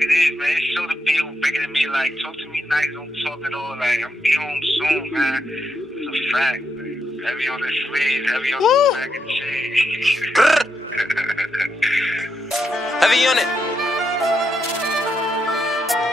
it is, man. It's show the be bigger than me. Like, talk to me nice, don't talk at all. Like, I'm be home soon, man. It's a fact, man. Heavy on the sleeve, heavy on Woo. the mac and cheese. Heavy on it.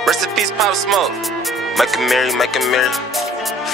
Rest in peace, Pop Smoke. Make a merry, make a merry.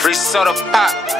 Free soda pop.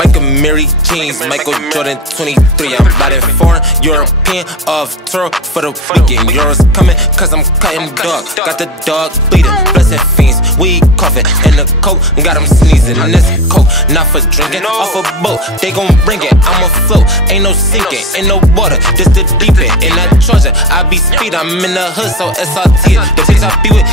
Mike Amiri jeans, Michael Jordan 23. I'm riding foreign, European, off tour for the weekend. Euros coming, cause I'm cutting dog. Got the dog bleeding, blessing fiends. We coughing, and the coke got them sneezing. And this coke, not for drinking. Off a boat, they gon' bring it. I'ma afloat, ain't no sinking, ain't no water. just the deep end. In that Georgia, I be speed, I'm in the hood, so SRT. The bitch I be with,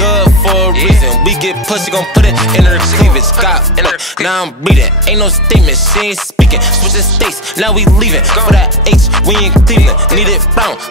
good for a reason. We get pussy, gon' put it in her cleavage. Got fuck, now I'm breathing. Ain't no statement, she ain't speaking. Switching states, now we leaving. For that H, we in Cleveland. Need it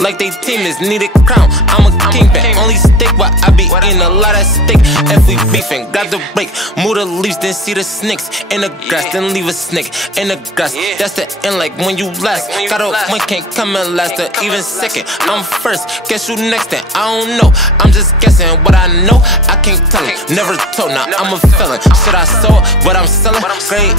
like they team is need a crown. I'm a kingpin, only stick but I be eating a lot of steak. If we beefing, grab the break, move the leaves, then see the snakes in the grass, then leave a snake in the grass. That's the end, like when you last. Got a one can't come in last or even second. I'm first, guess who next? Then I don't know. I'm just guessing what I know. I can't tell it, never told. Now I'm a felon. Shit I sold, what I'm selling. Grade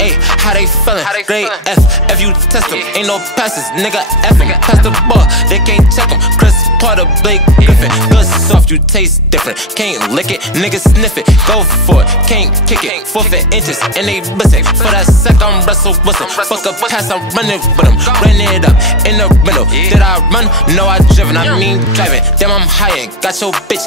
A, how they feeling? Grade F, if you test them, ain't no passes, nigga. F pass the ball, they can't check them. Chris Potter, Blake Griffin, good soft, you taste different. Can't lick it, nigga sniff it, go for it. Can't kick it, forfeit inches, and they missing. For that sec, I'm Russell Wilson. Fuck a pass, I'm running with him. Ran it up in the middle. Did I run? No, I driven. I mean driving. Damn, I'm high Got your bitch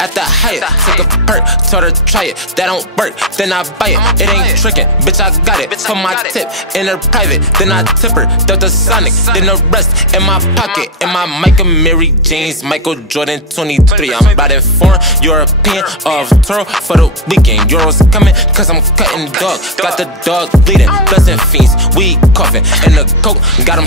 at the Hyatt. Took a perk, told her try it. That don't work, then I buy it. It ain't tricking, bitch. I got it. Put my tip in her private, then I tip her. Delta Sonic, then the rest in my pocket. In my Mike Amiri James, Michael Jordan 23. I'm riding foreign, European, of tour for the weekend. Euros coming, cause I'm cutting dog. Got the dog bleeding, blessing fiends. We coughing, and the coke got them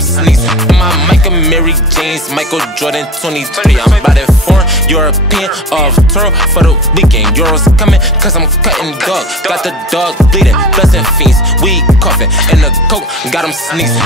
sneezing. In my Mike Amiri James, Michael Jordan 23. I'm riding foreign, European, off tour for the weekend. Euros coming, cause I'm cutting dog. Got the dog bleeding, blessing fiends. We coughing, and the coke got them sneezing.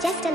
Just,